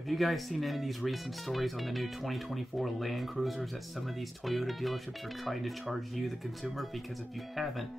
Have you guys seen any of these recent stories on the new 2024 Land Cruisers that some of these Toyota dealerships are trying to charge you, the consumer? Because if you haven't,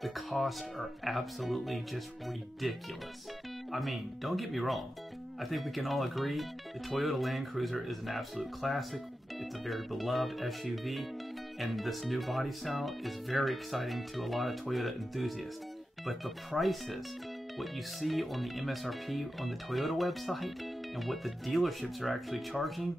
the costs are absolutely just ridiculous. I mean, don't get me wrong. I think we can all agree the Toyota Land Cruiser is an absolute classic. It's a very beloved SUV, and this new body style is very exciting to a lot of Toyota enthusiasts. But the prices, what you see on the MSRP on the Toyota website, and what the dealerships are actually charging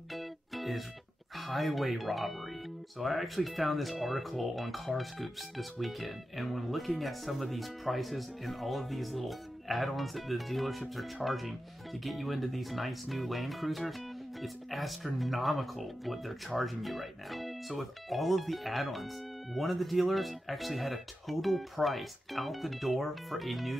is highway robbery. So I actually found this article on Carscoops this weekend, and when looking at some of these prices and all of these little add-ons that the dealerships are charging to get you into these nice new Land Cruisers, it's astronomical what they're charging you right now. So with all of the add-ons, one of the dealers actually had a total price out the door for a new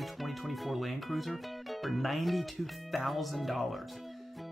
2024 Land Cruiser for $92,000.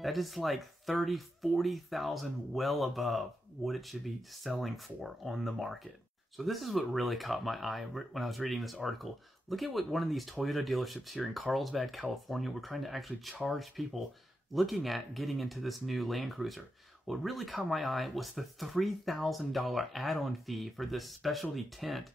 That is like 30, 40,000 well above what it should be selling for on the market. So this is what really caught my eye when I was reading this article. Look at what one of these Toyota dealerships here in Carlsbad, California, were trying to actually charge people looking at getting into this new Land Cruiser. What really caught my eye was the $3,000 add-on fee for this specialty tent.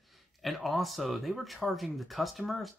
And also, they were charging the customers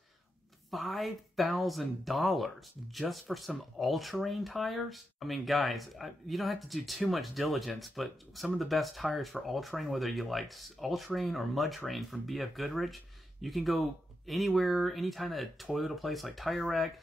$5,000 just for some all-terrain tires? I mean, guys, I, you don't have to do too much diligence, but some of the best tires for all-terrain, whether you like all-terrain or mud terrain from BF Goodrich, you can go anywhere, any kind of Toyota place like Tire Rack,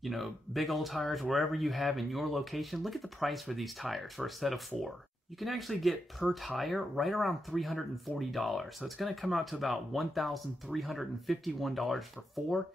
you know, big old tires, wherever you have in your location. Look at the price for these tires for a set of four. You can actually get per tire right around $340. So it's going to come out to about $1,351 for four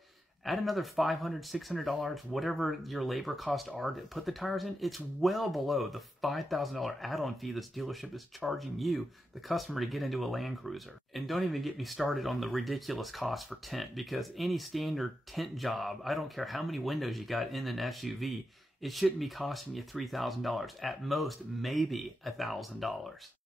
add another $500, $600, whatever your labor costs are to put the tires in, it's well below the $5,000 add-on fee this dealership is charging you, the customer, to get into a Land Cruiser. And don't even get me started on the ridiculous cost for tint, because any standard tint job, I don't care how many windows you got in an SUV, it shouldn't be costing you $3,000. At most, maybe $1,000.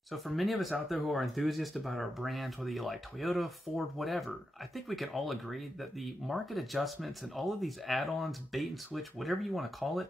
So for many of us out there who are enthusiasts about our brands, whether you like Toyota, Ford, whatever, I think we can all agree that the market adjustments and all of these add-ons, bait and switch, whatever you want to call it,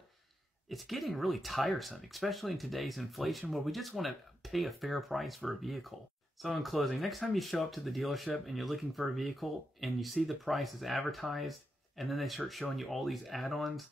it's getting really tiresome, especially in today's inflation where we just want to pay a fair price for a vehicle. So in closing, next time you show up to the dealership and you're looking for a vehicle and you see the price is advertised and then they start showing you all these add-ons,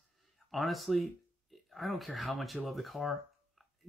honestly, I don't care how much you love the car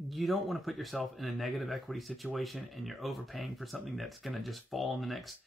you don't want to put yourself in a negative equity situation and you're overpaying for something that's going to just fall in the next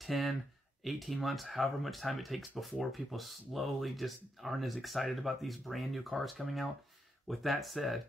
10, 18 months, however much time it takes before people slowly just aren't as excited about these brand new cars coming out. With that said,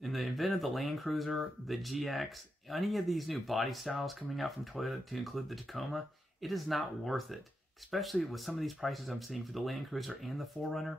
in the event of the Land Cruiser, the GX, any of these new body styles coming out from Toyota to include the Tacoma, it is not worth it, especially with some of these prices I'm seeing for the Land Cruiser and the 4Runner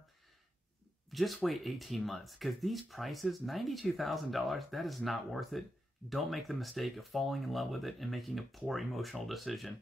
just wait 18 months because these prices, $92,000, that is not worth it. Don't make the mistake of falling in love with it and making a poor emotional decision.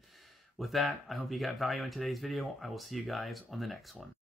With that, I hope you got value in today's video. I will see you guys on the next one.